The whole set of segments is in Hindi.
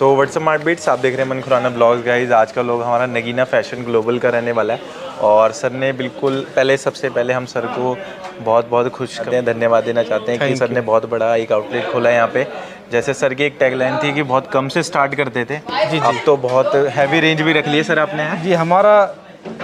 सो व्हाट्सअप मार्ट बीट्स आप देख रहे हैं मन खुराना ब्लॉग्स गाइज़ आज का लोग हमारा नगीना फ़ैशन ग्लोबल का रहने वाला है। और सर ने बिल्कुल पहले सबसे पहले हम सर को बहुत बहुत खुश करते हैं धन्यवाद देना चाहते हैं कि सर ने बहुत बड़ा एक आउटलेट खोला है यहाँ पे। जैसे सर की एक टैगलाइन थी कि बहुत कम से स्टार्ट करते थे। जी जी। अब तो बहुत हैवी रेंज भी रख लिए सर आपने जी हमारा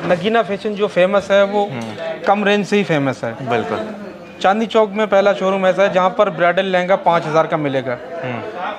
नगीना फ़ैशन जो फ़ेमस है वो कम रेंज से ही फ़ेमस है। बिल्कुल। चांदी चौक में पहला शोरूम ऐसा है जहाँ पर ब्राइडल लहंगा पाँच हज़ार का मिलेगा।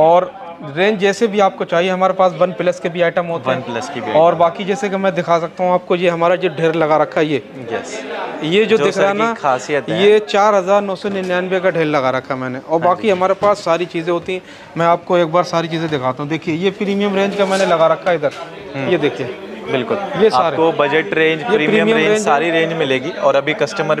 और रेंज जैसे भी आपको चाहिए हमारे पास वन प्लस के भी आइटम होते वन हैं। प्लस की भी और बाकी जैसे कि मैं दिखा सकता हूँ आपको ये हमारा जो ढेर लगा रखा है ये। यस ये जो, जो दिख रहा है ना खासियत ये चार हज़ार नौ सौ निन्यानवे का ढेर लगा रखा मैंने। और हाँ बाकी हमारे पास सारी चीज़ें होती हैं। मैं आपको एक बार सारी चीज़ें दिखाता हूँ। देखिये ये प्रीमियम रेंज का मैंने लगा रखा है इधर। हम्म। ये देखिए। बिल्कुल। ये सारे। आपको budget range premium premium range सारी रेंज मिलेगी और अभी कस्टमर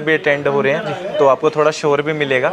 भी अटेंड हो रहे हैं तो आपको थोड़ा शोर भी मिलेगा।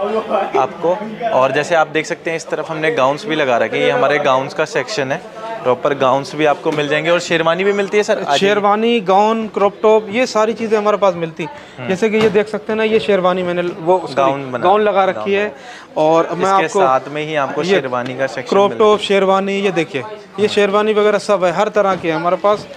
आपको और जैसे आप देख सकते हैं इस तरफ़ हमने गाउन्स भी लगा रखे हैं। ये हमारे गाउन्स का सेक्शन है। प्रॉपर गाउन्स भी आपको मिल जाएँगे और शेरवानी भी मिलती है sir? Sherwani gown crop top ये सारी चीज़ें हमारे पास मिलती। जैसे कि ये देख सकते हैं ना ये शेरवानी मैंने वो हम्म। गाउन गाउन लगा रखी है। और मैं आपको साथ में ही आपको शेरवानी का सेक्शन क्रॉप टॉप शेरवानी ये देखिए। ये शेरवानी वगैरह सब है हर तरह की है हमारे पास।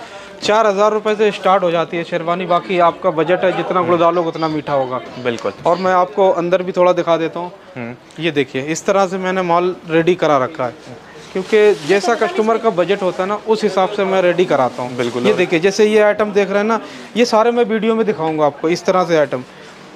चार हज़ार रुपये से स्टार्ट हो जाती है शेरवानी बाकी आपका बजट है जितना गुड़ डालोगे उतना मीठा होगा। बिल्कुल। और मैं आपको अंदर भी थोड़ा दिखा देता हूँ। हम्म। ये देखिए इस तरह से मैंने माल रेडी करा रखा है। क्योंकि जैसा कस्टमर का बजट होता है ना उस हिसाब से मैं रेडी कराता हूँ। बिल्कुल। ये देखिए जैसे ये आइटम देख रहे हैं ना ये सारे मैं वीडियो में दिखाऊँगा आपको इस तरह से आइटम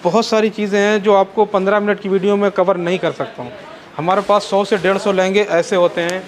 बहुत सारी चीज़ें हैं जो आपको पंद्रह मिनट की वीडियो में कवर नहीं कर सकता हूँ। हमारे पास सौ से डेढ़ सौ लहंगे ऐसे होते हैं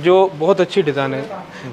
जो बहुत अच्छी डिज़ाइन है।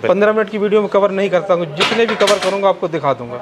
पंद्रह मिनट की वीडियो में कवर नहीं करता हूँ। जितने भी कवर करूँगा आपको दिखा दूँगा।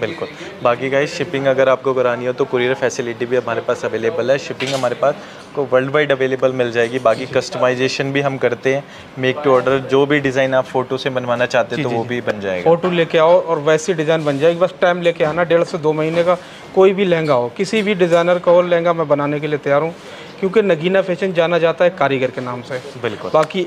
बिल्कुल। बाकी गाइस शिपिंग अगर आपको करानी हो तो कुरियर फैसिलिटी भी हमारे पास अवेलेबल है। शिपिंग हमारे पास को वर्ल्ड वाइड अवेलेबल मिल जाएगी। बाकी कस्टमाइजेशन भी हम करते हैं। मेक टू ऑर्डर जो भी डिज़ाइन आप फ़ोटो से बनवाना चाहते हैं तो वो भी बन जाएगा। फ़ोटो लेके आओ और वैसी डिज़ाइन बन जाएगी। बस टाइम लेके आना डेढ़ से दो महीने का कोई भी लहंगा हो। किसी भी डिज़ाइनर का और लहंगा मैं बनाने के लिए तैयार हूँ। क्योंकि नगीना फ़ैशन जाना जाता है कारीगर के नाम से। बिल्कुल। बाकी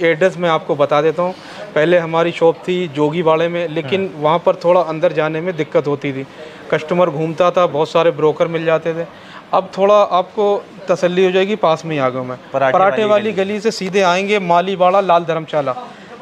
एड्रेस मैं आपको बता देता हूँ। पहले हमारी शॉप थी जोगीवाड़े में लेकिन वहाँ पर थोड़ा अंदर जाने में दिक्कत होती थी। कस्टमर घूमता था बहुत सारे ब्रोकर मिल जाते थे। अब थोड़ा आपको तसल्ली हो जाएगी पास में ही आ गया मैं। पराठे पराठे वाली गली। से सीधे आएँगे मालीवाड़ा लाल धर्मशाला।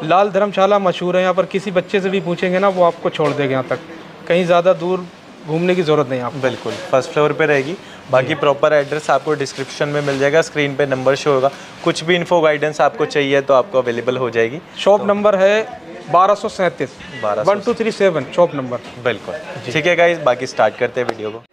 लाल धर्मशाला मशहूर है यहाँ पर किसी बच्चे से भी पूछेंगे ना वो आपको छोड़ देगा यहाँ तक। कहीं ज़्यादा दूर घूमने की ज़रूरत नहीं आपको। बिल्कुल फ़र्स्ट फ्लोर पे रहेगी। बाकी प्रॉपर एड्रेस आपको डिस्क्रिप्शन में मिल जाएगा स्क्रीन पे नंबर शो होगा। कुछ भी इन्फो गाइडेंस आपको चाहिए तो आपको अवेलेबल हो जाएगी। शॉप तो, नंबर है बारह सौ सैंतीस। बारह one two three seven shop number बिल्कुल। ठीक है गाइस बाकी स्टार्ट करते हैं वीडियो को।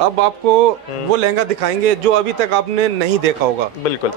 अब आपको वो लहंगा दिखाएँगे जो अभी तक आपने नहीं देखा होगा। बिल्कुल।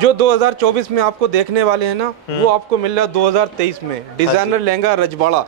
जो 2024 में आपको देखने वाले हैं ना वो आपको मिल रहा है 2023 में। डिज़ाइनर लहंगा रजवाड़ा।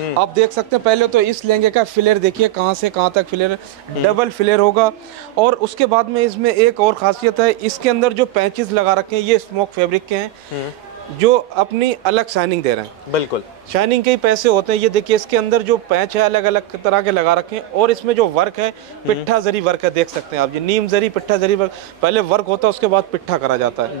आप देख सकते हैं पहले तो इस लहंगे का फिलेर देखिए कहाँ से कहाँ तक फिलेर डबल फिलेर होगा। और उसके बाद में इसमें एक और खासियत है इसके अंदर जो पैचेस लगा रखे हैं ये स्मोक फैब्रिक के हैं। जो अपनी अलग शाइनिंग दे रहे हैं। बिल्कुल। शाइनिंग के ही पैसे होते हैं। ये देखिए इसके अंदर जो पैच है अलग अलग तरह के लगा रखे हैं और इसमें जो वर्क है पिट्ठा जरी वर्क है देख सकते हैं आप ये नीम जरी पिट्ठा जरी वर्क पहले वर्क होता है उसके बाद पिट्ठा करा जाता है।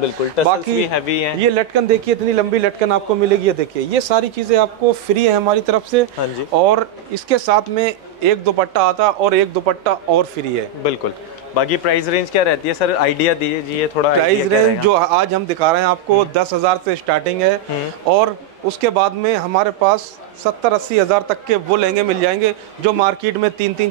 बिल्कुल बाकी भी हैवी हैं। ये लटकन देखिए इतनी लंबी लटकन आपको मिलेगी ये देखिए। ये सारी चीज़ें आपको फ्री है हमारी तरफ़ से। हाँ जी। और इसके साथ में एक दुपट्टा आता और एक दुपट्टा और फ्री है। बिल्कुल। बाकी प्राइस रेंज क्या रहती है सर आइडिया दीजिए थोड़ा प्राइस रेंज जो आज हम दिखा रहे हैं आपको दस हज़ार से स्टार्टिंग है और उसके बाद में हमारे पास सत्तर अस्सी हज़ार तक के वो लहंगे मिल जाएँगे जो मार्केट में तीन तीन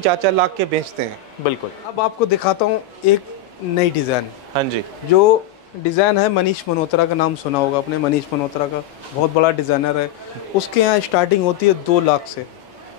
चार चार लाख के बेचते हैं। बिल्कुल। अब आपको दिखाता हूँ एक नई डिज़ाइन हाँ जी। जो डिज़ाइन है मनीष मल्होत्रा का नाम सुना होगा अपने मनीष मल्होत्रा का। बहुत बड़ा डिज़ाइनर है। उसके यहाँ स्टार्टिंग होती है दो लाख से।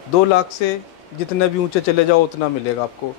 दो लाख से जितने भी ऊँचे चले जाओ उतना मिलेगा आपको।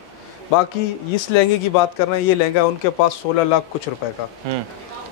बाकी इस लहंगे की बात कर रहे हैं ये लहंगा उनके पास सोलह लाख कुछ रुपए का। हम्म।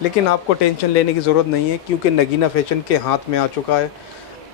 लेकिन आपको टेंशन लेने की ज़रूरत नहीं है क्योंकि नगीना फ़ैशन के हाथ में आ चुका है।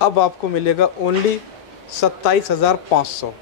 अब आपको मिलेगा ओनली सत्ताईस हज़ार पाँच सौ।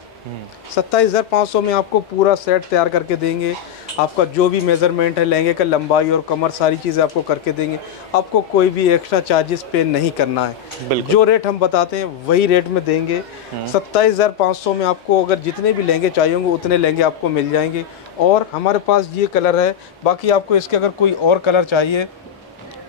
सत्ताईस हज़ार पाँच सौ में आपको पूरा सेट तैयार करके देंगे। आपका जो भी मेज़रमेंट है लहंगे का लंबाई और कमर सारी चीज़ें आपको करके देंगे। आपको कोई भी एक्स्ट्रा चार्जेस पे नहीं करना है। जो रेट हम बताते हैं वही रेट में देंगे। सत्ताईस हज़ार पाँच सौ में आपको अगर जितने भी लहंगे चाहिए होंगे उतने लहंगे आपको मिल जाएँगे। और हमारे पास ये कलर है बाकी आपको इसके अगर कोई और कलर चाहिए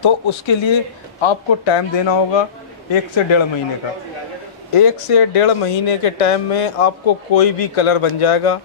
तो उसके लिए आपको टाइम देना होगा एक से डेढ़ महीने का। एक से डेढ़ महीने के टाइम में आपको कोई भी कलर बन जाएगा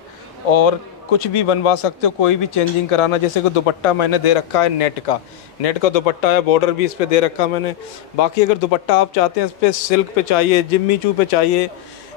और कुछ भी बनवा सकते हो, कोई भी चेंजिंग कराना, जैसे कि दुपट्टा मैंने दे रखा है नेट का। नेट का दुपट्टा है बॉर्डर भी इस पर दे रखा मैंने। बाकी अगर दुपट्टा आप चाहते हैं, इस पर सिल्क पे चाहिए जिम्मी चू पे चाहिए,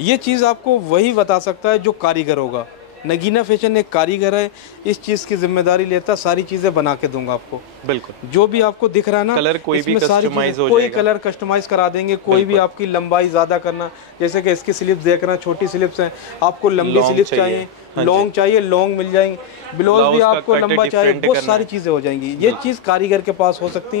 ये चीज़ आपको वही बता सकता है जो कारीगर होगा। नगीना फ़ैशन एक कारीगर है इस चीज़ की ज़िम्मेदारी लेता सारी चीज़ें बना के दूँगा आपको। बिल्कुल। जो भी आपको दिख रहा है ना कलर कोई भी चीज़ें- हो कोई कलर कस्टमाइज करा देंगे कोई भी आपकी लंबाई ज़्यादा करना जैसे कि इसकी स्लिप्स देख रहे हैं छोटी स्लिप्स हैं आपको लंबी स्लिप्स चाहिए। लॉन्ग चाहिए लॉन्ग मिल जाएँगे। ब्लाउज भी आपको लंबा चाहिए बहुत सारी चीज़ें हो जाएँगी। ये चीज़ कारीगर के पास हो सकती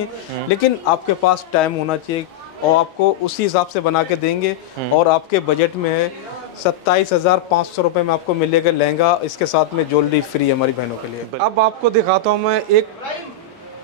हम्म। है लेकिन आपके पास टाइम होना चाहिए और आपको उसी हिसाब से बना के देंगे हम्म। और आपके बजट में है। सत्ताईस हज़ार पाँच सौ रुपये में आपको मिलेगा लहंगा इसके साथ में ज्वेलरी फ्री है हमारी बहनों के लिए। अब आपको दिखाता हूँ मैं एक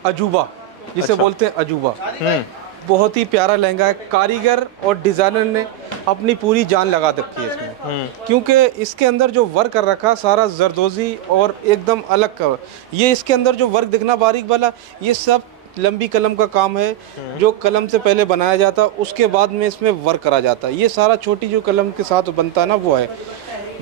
अजूबा जिसे अच्छा। बोलते हैं अजूबा। हम्म। बहुत ही प्यारा लहंगा है कारीगर और डिज़ाइनर ने अपनी पूरी जान लगा रखी है इसमें। हम्म। क्योंकि इसके अंदर जो वर्क कर रखा सारा जरदोजी और एकदम अलग का। ये इसके अंदर जो वर्क दिखना बारीक वाला ये सब लंबी कलम का काम है जो कलम से पहले बनाया जाता उसके बाद में इसमें वर्क करा जाता। है ये सारा छोटी जो कलम के साथ बनता है ना वो है।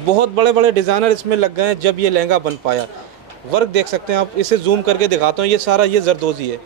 बहुत बड़े बड़े डिज़ाइनर इसमें लग गए हैं जब ये लहंगा बन पाया। वर्क देख सकते हैं आप इसे जूम करके दिखाता हूँ ये सारा ये जरदोजी है।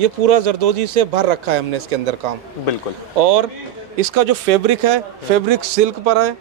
ये पूरा जरदोजी से भर रखा है हमने इसके अंदर काम। बिल्कुल। और इसका जो फैब्रिक है फैब्रिक सिल्क पर है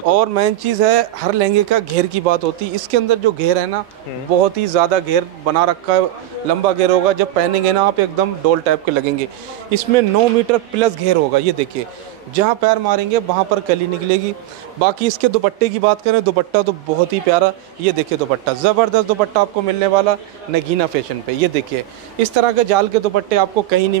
और मेन चीज़ है हर लहंगे का घेर की बात होती है। इसके अंदर जो घेर है ना बहुत ही ज़्यादा घेर बना रखा है। लंबा घेर होगा जब पहनेंगे ना आप एकदम डोल टाइप के लगेंगे। इसमें नौ मीटर प्लस घेर होगा ये देखिए। जहाँ पैर मारेंगे वहाँ पर कली निकलेगी। बाकी इसके दुपट्टे की बात करें दुपट्टा तो बहुत ही प्यारा ये देखिए दुपट्टा। ज़बरदस्त दुपट्टा आपको मिलने वाला नगीना फ़ैशन पे ये देखिए। इस तरह के जाल के दुपट्टे आपको कहीं नहीं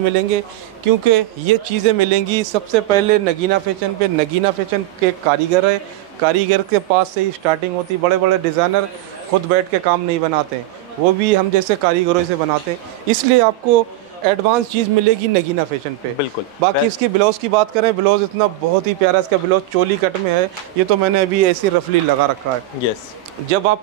मिलेंगे क्योंकि ये चीज़ें मिलेंगी सबसे पहले नगीना फ़ैशन पे। नगीना फ़ैशन के कारीगर है कारीगर के पास से ही स्टार्टिंग होती बड़े बड़े डिज़ाइनर खुद बैठ के काम नहीं बनाते वो भी हम जैसे कारीगरों से बनाते हैं। इसलिए आपको एडवांस चीज़ मिलेगी नगीना फ़ैशन पे। बिल्कुल। बाकी इसकी ब्लाउज की बात करें ब्लाउज इतना बहुत ही प्यारा इसका ब्लाउज चोली कट में है। ये तो मैंने अभी ऐसी रफली लगा रखा है। यस जब आप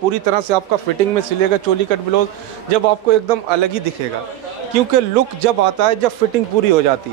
पूरी तरह से आपका फिटिंग में सिलेगा चोली कट ब्लाउज जब आपको एकदम अलग ही दिखेगा। क्योंकि लुक जब आता है जब फिटिंग पूरी हो जाती।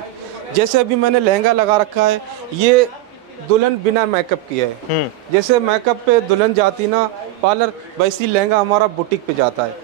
जैसे अभी मैंने लहंगा लगा रखा है ये दुल्हन बिना मेकअप किया है। हम्म। जैसे मेकअप पे दुल्हन जाती ना पार्लर वैसी लहंगा हमारा बुटीक पे जाता है।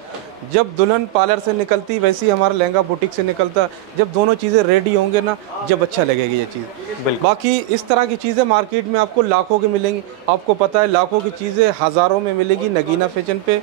जब दुल्हन पार्लर से निकलती वैसे ही हमारा लहंगा बुटीक से निकलता। जब दोनों चीज़ें रेडी होंगे ना जब अच्छा लगेगी ये चीज़। बिल्कुल। बाकी इस तरह की चीज़ें मार्केट में आपको लाखों की मिलेंगी। आपको पता है लाखों की चीज़ें हज़ारों में मिलेगी नगीना फ़ैशन पे।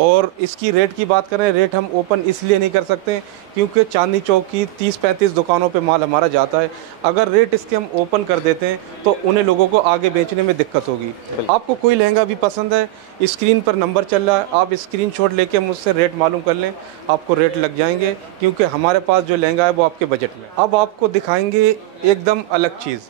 और इसकी रेट की बात करें रेट हम ओपन इसलिए नहीं कर सकते क्योंकि चांदनी चौक की तीस पैंतीस दुकानों पर माल हमारा जाता है। अगर रेट इसके हम ओपन कर देते हैं तो उन्हें लोगों को आगे बेचने में दिक्कत होगी। आपको कोई लहंगा भी पसंद है स्क्रीन पर नंबर चल रहा है आप स्क्रीन लेके मुझसे रेट मालूम कर लें, आपको रेट लग जाएँगे, क्योंकि हमारे पास जो लहंगा है वो आपके बजट में अब आपको दिखाएँगे एकदम अलग चीज़,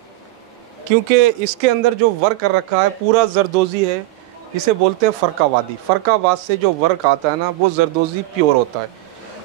क्योंकि इसके अंदर जो वर्क कर रखा है, पूरा जरदोजी है, इसे बोलते हैं फ़रकावादी। फ़रकावाद से जो वर्क आता है ना, वो जरदोजी प्योर होता है।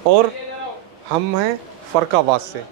और हम हैं फ़रकावाद से,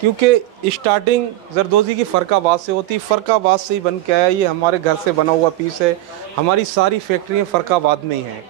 क्योंकि स्टार्टिंग जरदोजी की फ़रकाबाद से होती फ़रकाबाद से ही बन के आया, ये हमारे घर से बना हुआ पीस है, हमारी सारी फैक्ट्रियाँ फ़रकाबाद में ही हैं।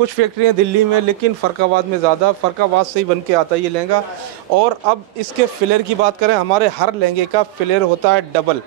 कुछ फैक्ट्रियाँ दिल्ली में, लेकिन फ़रकाबाद में ज़्यादा। फ़रकाबाद से ही बन के आता है ये लहंगा। और अब इसके फिलर की बात करें, हमारे हर लहंगे का फिलर होता है डबल।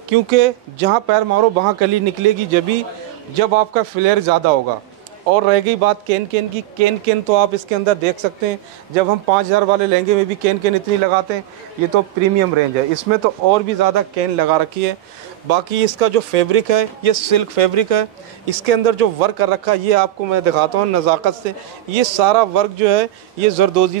क्योंकि जहाँ पैर मारो, वहाँ कली निकलेगी जभी जब आपका फ्लेयर ज़्यादा होगा। और रह गई बात केन केन की। केन केन तो आप इसके अंदर देख सकते हैं, जब हम पाँच हज़ार वाले लहंगे में भी केन केन इतनी लगाते हैं, ये तो प्रीमियम रेंज है। इसमें तो और भी ज़्यादा केन लगा रखी है। बाकी इसका जो फैब्रिक है, ये सिल्क फैब्रिक है। इसके अंदर जो वर्क कर रखा है, ये आपको मैं दिखाता हूँ नज़ाकत से। ये सारा वर्क जो है, ये जरदोजी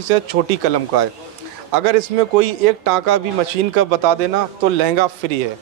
से छोटी कलम का है। अगर इसमें कोई एक टाँका भी मशीन का बता देना तो लहंगा फ्री है।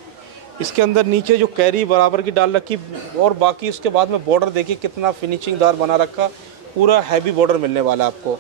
इसके अंदर नीचे जो कैरी बराबर की डाल रखी, और बाकी उसके बाद में बॉर्डर देखिए, कितना फिनिशिंगदार बना रखा, पूरा हैवी बॉर्डर मिलने वाला आपको।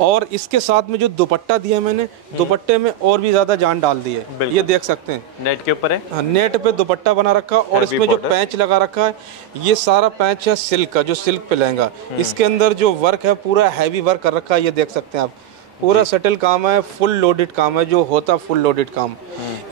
और इसके साथ में जो दुपट्टा दिया मैंने दुपट्टे में और भी ज़्यादा जान डाल दी है। ये देख सकते हैं। नेट के ऊपर है? हाँ, नेट पे दुपट्टा बना रखा और इसमें जो पैंच लगा रखा है ये सारा पैंच है सिल्क का जो सिल्क पे लहंगा। इसके अंदर जो वर्क है पूरा हैवी वर्क कर रखा है ये देख सकते हैं आप। पूरा सटल काम है फुल लोडेड काम है जो होता फुल लोडेड काम।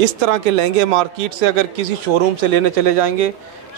इस तरह के लहंगे मार्केट से अगर किसी शोरूम से लेने चले जाएँगे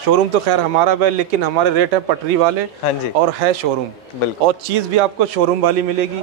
शोरूम तो खैर हमारा भी है लेकिन हमारे रेट है पटरी वाले हाँ जी। और है शोरूम बिल्कुल। और चीज़ भी आपको शोरूम वाली मिलेगी।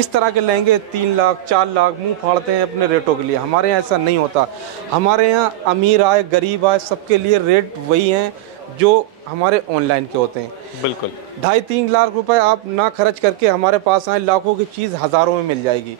इस तरह के लहंगे तीन लाख चार लाख मुँह फाड़ते हैं अपने रेटों के लिए। हमारे यहाँ ऐसा नहीं होता। हमारे यहाँ अमीर आए गरीब आए सबके लिए रेट वही हैं। जो हमारे ऑनलाइन के होते हैं। बिल्कुल। ढाई तीन लाख रुपए आप ना खर्च करके हमारे पास आए लाखों की चीज़ हज़ारों में मिल जाएगी।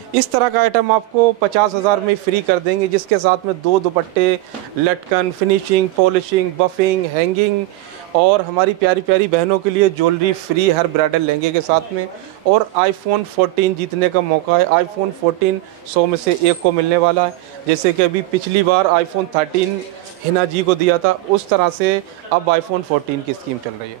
इस तरह का आइटम आपको पचास हज़ार में फ्री कर देंगे जिसके साथ में दो दुपट्टे लटकन फिनिशिंग पॉलिशिंग बफिंग हैंगिंग और हमारी प्यारी प्यारी बहनों के लिए ज्वेलरी फ्री हर ब्राइडल लहंगे के साथ में। और आईफोन 14 जीतने का मौका है। आईफोन 14 सौ में से एक को मिलने वाला है। जैसे कि अभी पिछली बार आईफोन 13 हिना जी को दिया था। उस तरह से अब आईफोन 14 की स्कीम चल रही है।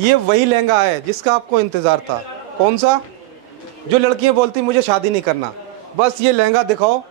ये वही लहंगा है जिसका आपको इंतज़ार था। कौन सा? जो लड़कियाँ बोलती मुझे शादी नहीं करना। बस ये लहंगा दिखाओ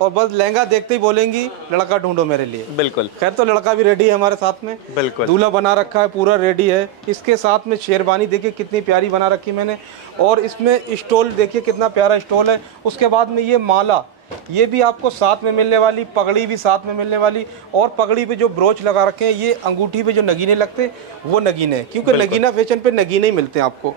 और बस लहंगा देखते ही बोलेंगी लड़का ढूंढो मेरे लिए। बिल्कुल। खैर तो लड़का भी रेडी है हमारे साथ में। बिल्कुल। दूल्हा बना रखा है पूरा रेडी है। इसके साथ में शेरवानी देखिए कितनी प्यारी बना रखी मैंने। और इसमें स्टोल देखिए कितना प्यारा स्टॉल है। उसके बाद में ये माला ये भी आपको साथ में मिलने वाली पगड़ी भी साथ में मिलने वाली और पगड़ी पे जो ब्रोच लगा रखे हैं ये अंगूठी पे जो नगीने लगते हैं वो नगीने क्योंकि नगीना फ़ैशन पे नगीने ही मिलते हैं आपको।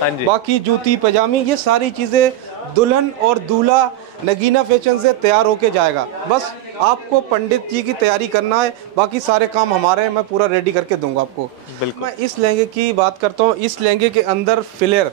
हाँ बाकी जूती पजामी ये सारी चीज़ें दुल्हन और दूल्हा नगीना फ़ैशन से तैयार होके जाएगा। बस आपको पंडित जी की तैयारी करना है बाकी सारे काम हमारे हैं मैं पूरा रेडी करके दूँगा आपको। बिल्कुल। मैं इस लहंगे की बात करता हूँ इस लहंगे के अंदर फिलेर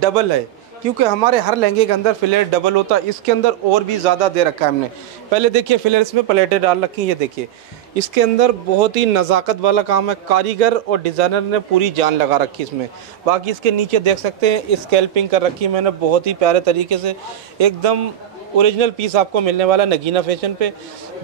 डबल है। क्योंकि हमारे हर लहंगे के अंदर फिलेर डबल होता है। इसके अंदर और भी ज़्यादा दे रखा है हमने। पहले देखिए फिलेर इसमें प्लेटें डाल रखी ये देखिए। इसके अंदर बहुत ही नज़ाकत वाला काम है। कारीगर और डिज़ाइनर ने पूरी जान लगा रखी इसमें। बाकी इसके नीचे देख सकते हैं स्कैल्पिंग कर रखी मैंने बहुत ही प्यारे तरीके से। एकदम ओरिजिनल पीस आपको मिलने वाला है नगीना फ़ैशन पे।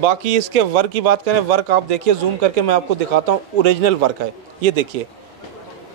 बाकी इसके वर्क की बात करें वर्क आप देखिए जूम करके मैं आपको दिखाता हूँ ओरिजिनल वर्क है। ये देखिए।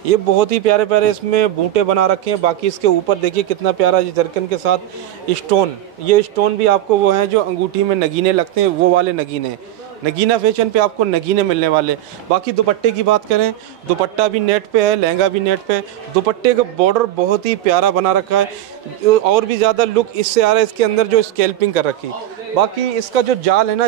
ये बहुत ही प्यारे प्यारे इसमें बूटे बना रखे हैं। बाकी इसके ऊपर देखिए कितना प्यारा ये जरकन के साथ स्टोन। ये स्टोन भी आपको वो हैं जो अंगूठी में नगीने लगते हैं, वो वाले नगीने। नगीना फ़ैशन पे आपको नगीने मिलने वाले। बाकी दुपट्टे की बात करें, दुपट्टा भी नेट पे है, लहंगा भी नेट पे है। दुपट्टे का बॉर्डर बहुत ही प्यारा बना रखा है। और भी ज़्यादा लुक इससे आ रहा है, इसके अंदर जो स्केल्पिंग कर रखी। बाकी इसका जो जाल है ना,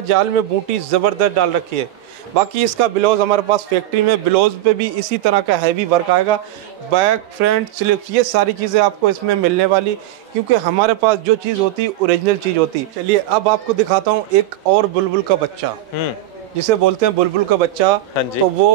जाल में बूटी ज़बरदस्त डाल रखी है। बाकी इसका ब्लाउज हमारे पास फैक्ट्री में ब्लाउज पे भी इसी तरह का हैवी वर्क आएगा। बैक फ्रंट स्लिप्स ये सारी चीज़ें आपको इसमें मिलने वाली क्योंकि हमारे पास जो चीज़ होती ओरिजिनल चीज़ होती। चलिए अब आपको दिखाता हूँ एक और बुलबुल का बच्चा। हम्म। जिसे बोलते हैं बुलबुल का बच्चा। हाँ तो वो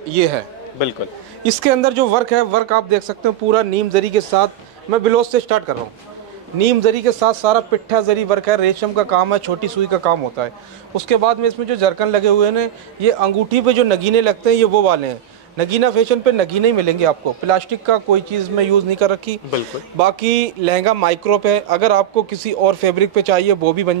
ये है। बिल्कुल। इसके अंदर जो वर्क है वर्क आप देख सकते हैं पूरा नीम जरी के साथ। मैं ब्लाउज से स्टार्ट कर रहा हूँ। नीम जरी के साथ सारा पिट्ठा जरी वर्क है रेशम का काम है, छोटी सुई का काम होता है। उसके बाद में इसमें जो जरकन लगे हुए हैं ये अंगूठी पे जो नगीने लगते हैं, ये वो वाले हैं। नगीना फ़ैशन पे नगीने ही मिलेंगे आपको। प्लास्टिक का कोई चीज़ में यूज़ नहीं कर रखी। बिल्कुल। बाकी लहंगा माइक्रो पे है अगर आपको किसी और फैब्रिक पे चाहिए वो भी बन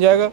जाएगा।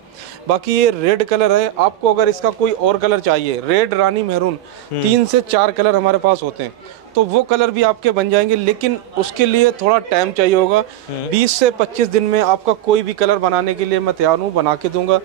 बाकी ये रेड कलर है आपको अगर इसका कोई और कलर चाहिए रेड रानी मेहरून तीन से चार कलर हमारे पास होते हैं। तो वो कलर भी आपके बन जाएँगे लेकिन उसके लिए थोड़ा टाइम चाहिए होगा। 20 से 25 दिन में आपका कोई भी कलर बनाने के लिए मैं तैयार हूँ बना के दूँगा।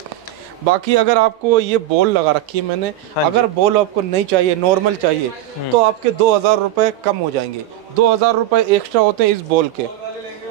बाकी अगर आपको ये बॉल लगा रखी है मैंने अगर बॉल आपको नहीं चाहिए नॉर्मल चाहिए तो आपके दो हज़ार रुपये कम हो जाएँगे। दो हज़ार रुपये एक्स्ट्रा होते हैं इस बॉल के।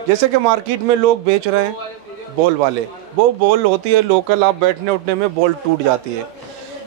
जैसे कि मार्केट में लोग बेच रहे हैं बॉल वाले वो बॉल होती है लोकल आप बैठने उठने में बॉल टूट जाती है।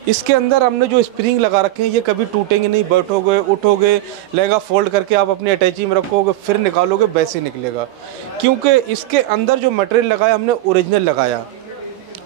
इसके अंदर हमने जो स्प्रिंग लगा रखे हैं ये कभी टूटेंगे नहीं बैठोगे उठोगे लहंगा फोल्ड करके आप अपने अटैची में रखोगे फिर निकालोगे वैसे निकलेगा। क्योंकि इसके अंदर जो मटेरियल लगाया हमने ओरिजिनल लगाया।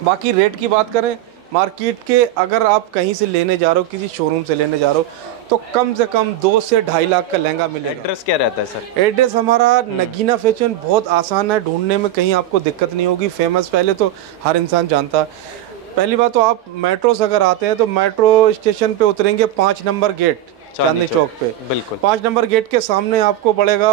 बाकी रेट की बात करें मार्केट के अगर आप कहीं से लेने जा रहे हो किसी शोरूम से लेने जा रहे हो तो कम से कम दो से ढाई लाख का लहंगा मिलेगा। एड्रेस क्या रहता है सर एड्रेस हमारा नगीना फ़ैशन बहुत आसान है ढूँढने में कहीं आपको दिक्कत नहीं होगी। फ़ेमस पहले तो हर इंसान जानता। है पहली बात तो आप मेट्रो से अगर आते हैं तो मेट्रो स्टेशन पे उतरेंगे पाँच नंबर गेट चांदनी चौक पे। बिल्कुल। पाँच नंबर गेट के सामने आपको पड़ेगा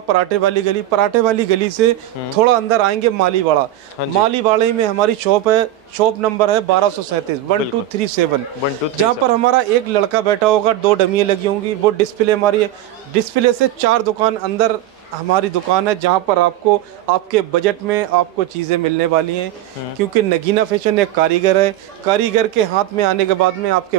पराठे वाली गली। पराठे वाली गली से थोड़ा अंदर आएँगे मालीवाड़ा। मालीवाड़े में हमारी शॉप है शॉप नंबर है बारह सौ सैंतीस one two three seven. One two जहाँ पर हमारा एक लड़का बैठा होगा दो डमियाँ लगी होंगी वो डिस्प्ले हमारी है। डिस्प्ले से चार दुकान अंदर हमारी दुकान है जहाँ पर आपको आपके बजट में आपको चीज़ें मिलने वाली हैं। क्योंकि नगीना फ़ैशन एक कारीगर है। कारीगर के हाथ में आने के बाद में आपके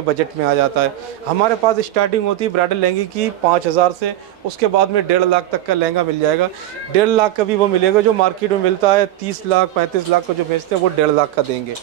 बजट में आ जाता है। हमारे पास स्टार्टिंग होती है ब्राइडल लहंगे की पाँच हज़ार से। उसके बाद में डेढ़ लाख तक का लहंगा मिल जाएगा। डेढ़ लाख का भी वो मिलेगा जो मार्केट में मिलता है। तीस लाख पैंतीस लाख का जो बेचते हैं वो डेढ़ लाख का देंगे।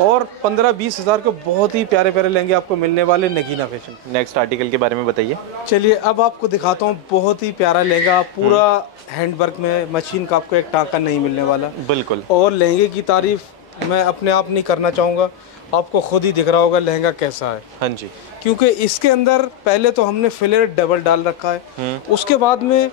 और पंद्रह बीस हज़ार के बहुत ही प्यारे प्यारे लहंगे आपको मिलने वाले नगीना फ़ैशन नेक्स्ट आर्टिकल के बारे में बताइए। चलिए अब आपको दिखाता हूँ बहुत ही प्यारा लहंगा पूरा हैंडवर्क में मशीन का आपको एक टाँका नहीं मिलने वाला। बिल्कुल। और लहंगे की तारीफ़ मैं अपने आप नहीं करना चाहूँगा आपको खुद ही दिख रहा होगा लहंगा कैसा है। हाँ जी। क्योंकि इसके अंदर पहले तो हमने फिलर डबल डाल रखा है। उसके बाद में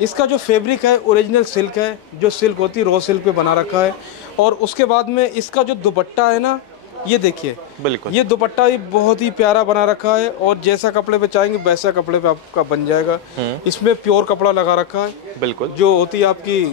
इसका जो फैब्रिक है ओरिजिनल सिल्क है जो सिल्क होती है रॉ सिल्क पे बना रखा है। और उसके बाद में इसका जो दुपट्टा है ना ये देखिए। बिल्कुल। ये दुपट्टा भी बहुत ही प्यारा बना रखा है और जैसा कपड़े पे चाहेंगे वैसा कपड़े पे आपका बन जाएगा। इसमें प्योर कपड़ा लगा रखा है। बिल्कुल। जो होती है आपकी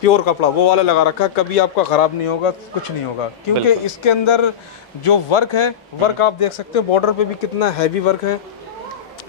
प्योर कपड़ा वो वाला लगा रखा है। कभी आपका खराब नहीं होगा कुछ नहीं होगा। क्योंकि इसके अंदर जो वर्क है वर्क आप देख सकते हैं बॉर्डर पे भी कितना हैवी वर्क है।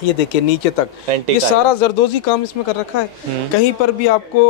ये देखिए नीचे तक। ये सारा जरदोजी काम इसमें कर रखा है। कहीं पर भी आपको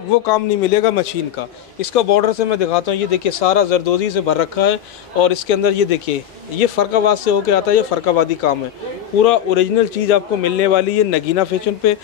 वो काम नहीं मिलेगा मशीन का। इसका बॉर्डर से मैं दिखाता हूँ ये देखिए सारा जरदोजी से भर रखा है और इसके अंदर ये देखिए ये फ़र्काबाद से होके आता है ये फ़र्काबादी काम है। पूरा ओरिजिनल चीज़ आपको मिलने वाली है नगीना फ़ैशन पे।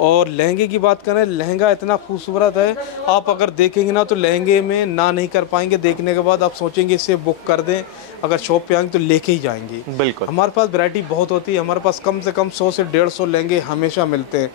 और लहंगे की बात करें लहंगा इतना खूबसूरत है आप अगर देखेंगे ना तो लहंगे में ना नहीं कर पाएँगे देखने के बाद आप सोचेंगे इसे बुक कर दें अगर शॉप पे आएँगे तो लेके ही जाएँगे। बिल्कुल। हमारे पास वैरायटी बहुत होती है हमारे पास कम से कम सौ से डेढ़ लहंगे हमेशा मिलते हैं।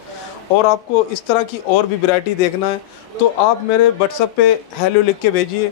और आपको इस तरह की और भी वैरायटी देखना है तो आप मेरे व्हाट्सएप पे हेलो लिख के भेजिए।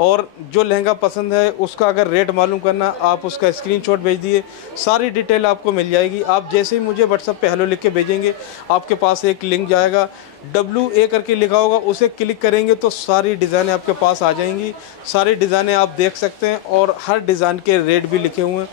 और जो लहंगा पसंद है, उसका अगर रेट मालूम करना आप उसका स्क्रीनशॉट भेज दिए, सारी डिटेल आपको मिल जाएगी। आप जैसे ही मुझे व्हाट्सएप पे हेलो लिख के भेजेंगे, आपके पास एक लिंक जाएगा। डब्ल्यू ए करके लिखा होगा, उसे क्लिक करेंगे तो सारी डिज़ाइनें आपके पास आ जाएँगी। सारी डिज़ाइनें आप देख सकते हैं और हर डिज़ाइन के रेट भी लिखे हुए हैं।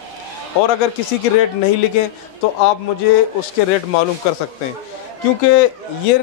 और अगर किसी की रेट नहीं लिखें तो आप मुझे उसके रेट मालूम कर सकते हैं। क्योंकि ये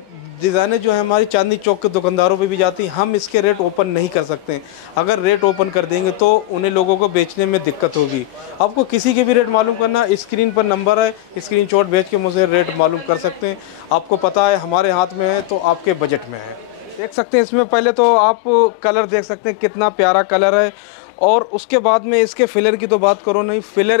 डिज़ाइनें जो है हमारी चांदनी चौक के दुकानदारों पे भी जाती हम इसके रेट ओपन नहीं कर सकते अगर रेट ओपन कर देंगे तो उन्हें लोगों को बेचने में दिक्कत होगी। आपको किसी के भी रेट मालूम करना स्क्रीन पर नंबर है स्क्रीन शॉट भेज के मुझे रेट मालूम कर सकते हैं। आपको पता है हमारे हाथ में है तो आपके बजट में है। देख सकते हैं इसमें पहले तो आप कलर देख सकते हैं, कितना प्यारा कलर है। और उसके बाद में इसके फिलर की तो बात करो नहीं फिलर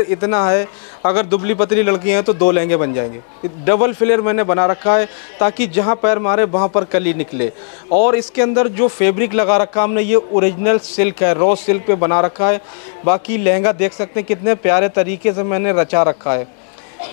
इतना है, अगर दुबली पतली लड़की हैं तो दो लहंगे बन जाएँगे। डबल फिलर मैंने बना रखा है ताकि जहाँ पैर मारे वहाँ पर कली निकले। और इसके अंदर जो फैब्रिक लगा रखा हमने, ये ओरिजिनल सिल्क है रॉ सिल्क पे बना रखा है। बाकी लहंगा देख सकते हैं कितने प्यारे तरीके से मैंने रचा रखा है।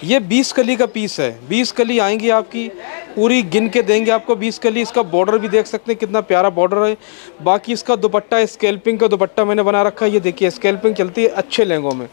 ये 20 कली का पीस है। 20 कली आएँगी आपकी, पूरी गिन के देंगे आपको। 20 कली, इसका बॉर्डर भी देख सकते हैं, कितना प्यारा बॉर्डर है। बाकी इसका दुपट्टा स्केल्पिंग का दुपट्टा मैंने बना रखा है। ये देखिए स्केल्पिंग चलती है अच्छे लहंगों में।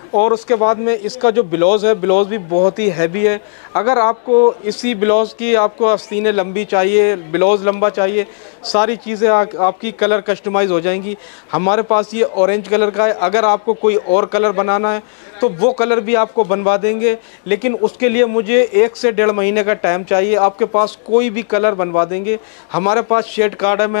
और उसके बाद में इसका जो ब्लाउज़ है, ब्लाउज़ भी बहुत ही हैवी है। अगर आपको इसी ब्लाउज़ की आपको आस्तीनें लंबी चाहिए, ब्लाउज़ लंबा चाहिए, सारी चीज़ें आपकी कलर कस्टमाइज़ हो जाएँगी। हमारे पास ये ऑरेंज कलर का है। अगर आपको कोई और कलर बनाना है तो वो कलर भी आपको बनवा देंगे। लेकिन उसके लिए मुझे एक से डेढ़ महीने का टाइम चाहिए। आपके पास कोई भी कलर बनवा देंगे। हमारे पास शेड कार्ड है। मैं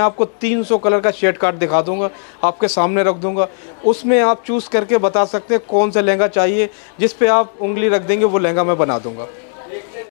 आपको 300 कलर का शेड कार्ड दिखा दूँगा। आपके सामने रख दूँगा। उसमें आप चूज़ करके बता सकते हैं कौन सा लहंगा चाहिए जिस पे आप उंगली रख देंगे वो लहंगा मैं बना दूँगा।